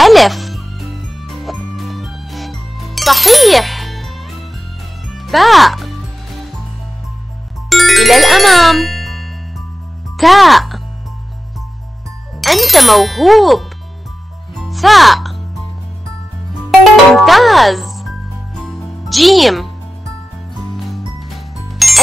ألف. صحيح. باء. إلى الأمام. تاء. أنت موهوب. ثاء. ممتاز. جيم.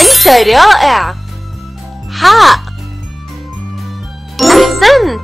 أنت رائع. حاء. أحسنت.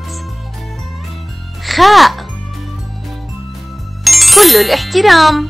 كل الاحترام.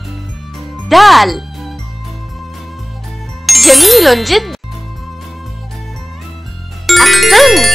دال. جميل جدا. أحسنت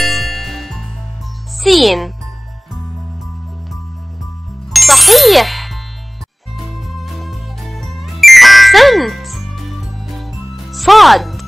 سين. صحيح. أحسنت. صاد.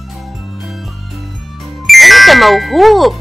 أنت موهوب.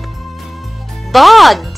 ضاد.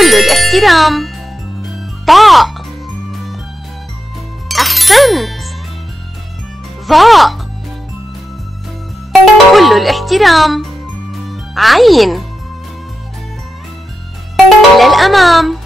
كل الاحترام. طاء. أحسنت. ظاء كل الاحترام. عين. إلى الأمام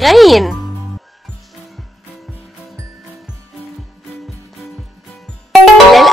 غين.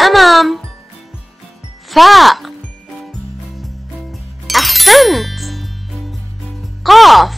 الأمام فاء أحسنت. قاف.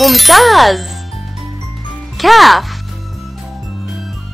ممتاز. كاف.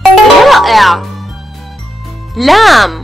رائع. لام.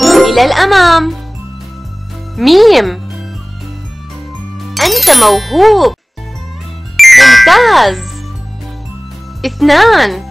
إلى الأمام. ميم. أنت موهوب. ممتاز. اثنان.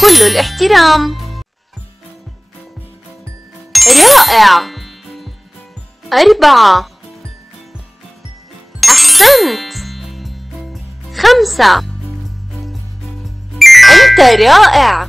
كل الاحترام. رائع. أربعة. أحسنت. خمسة. أنت رائع.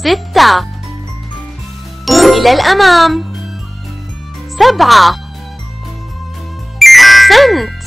ستة. إلى الأمام. سبعة. أحسنت.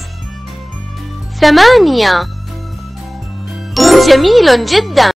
ثمانية. جميل جدا.